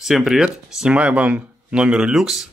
Всем привет! Снимаю вам номер люкс.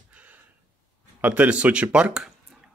Отель Сочи Парк.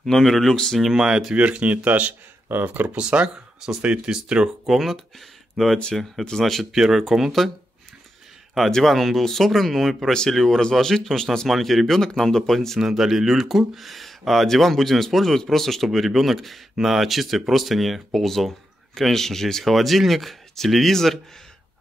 Номер люкс занимает верхний этаж э, в корпусах. Состоит из трех комнат. Давайте, это значит первая комната. А, диван он был собран, но мы попросили его разложить, потому что у нас маленький ребенок, нам дополнительно дали люльку. А диван будем использовать просто, чтобы ребенок на чистой простыне ползал. Конечно же, есть холодильник, телевизор,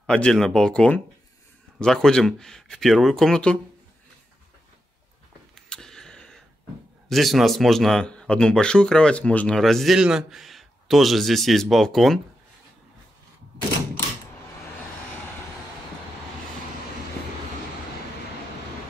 отдельно балкон. Заходим в первую комнату. Здесь у нас можно одну большую кровать, можно раздельно. Тоже здесь есть балкон.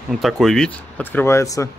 Вот такой вид открывается.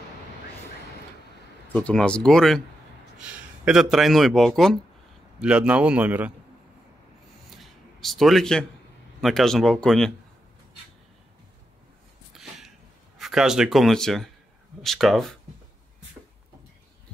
Тут у нас горы. Это тройной балкон для одного номера. Столики на каждом балконе каждой комнате шкаф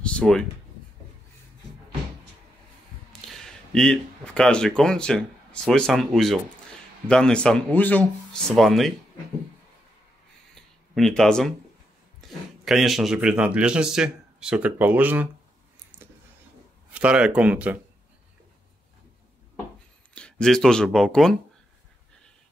свой. И в каждой комнате свой санузел. Данный санузел с ванной, унитазом, конечно же, принадлежности, все как положено. Вторая комната. Здесь тоже балкон,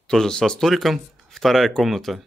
тоже со столиком. Вторая комната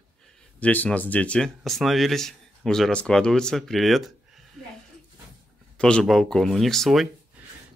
Здесь у нас дети остановились, уже раскладываются. Привет. Тоже балкон у них свой.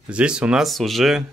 Здесь у нас уже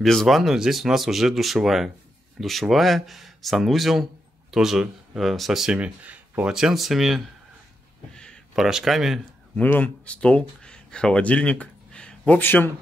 без ванны, здесь у нас уже душевая. Душевая, санузел, тоже э, со всеми полотенцами, порошками, мылом, стол, холодильник. В общем,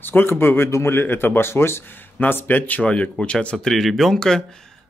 сколько бы вы думали, это обошлось? Нас 5 человек. Получается, 3 ребенка,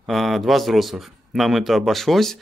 два взрослых. Нам это обошлось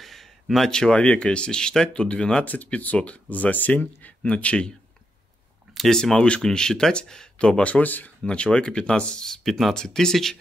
на человека, если считать, то 12 500 за 7 ночей. Если малышку не считать, то обошлось на человека 15, 15 тысяч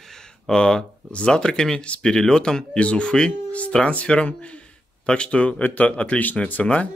э, с завтраками, с перелетом из Уфы, с трансфером. Так что это отличная цена,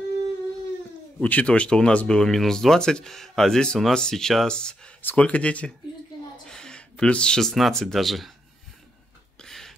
учитывая, что у нас было минус 20, а здесь у нас сейчас сколько дети? Плюс 16 даже.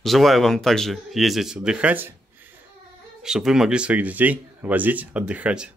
Желаю вам также ездить отдыхать, чтобы вы могли своих детей возить отдыхать.